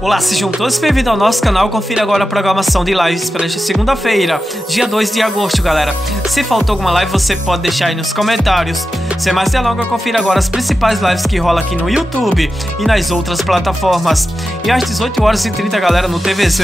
Olá, sejam todos bem-vindos ao nosso canal. Confira agora a programação de lives para esta segunda-feira, dia 2 de agosto, galera. Se faltou alguma live, você pode deixar aí nos comentários. Sem mais delongas, confira agora as principais lives que rola aqui no YouTube e nas outras plataformas. E às 18 horas e 30, galera, no TVZ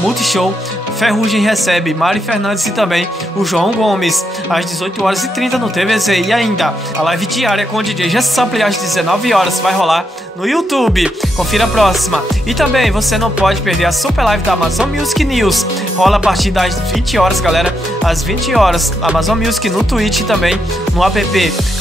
Multishow, Ferrugem recebe Mari Fernandes e também o João Gomes, às 18 horas e 30 no TVZ. E ainda, a live diária com o DJ Jess Sample às 19 horas vai rolar no YouTube. Confira a próxima. E também você não pode perder a super live da Amazon Music News. Rola a partir das 20 horas, galera. Às 20 horas, Amazon Music no Twitch e também no app.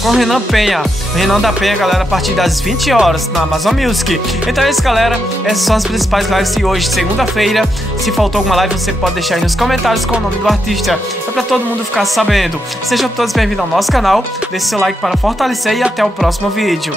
Com Renan Penha. Renan da Penha, galera, a partir das 20 horas na Amazon Music. Então é isso, galera. Essas são as principais lives de hoje, segunda-feira. Se faltou alguma live, você pode deixar aí nos comentários com o nome do artista. É para todo mundo ficar sabendo. Sejam todos bem-vindos ao nosso canal. Deixe seu like para fortalecer e até o próximo vídeo.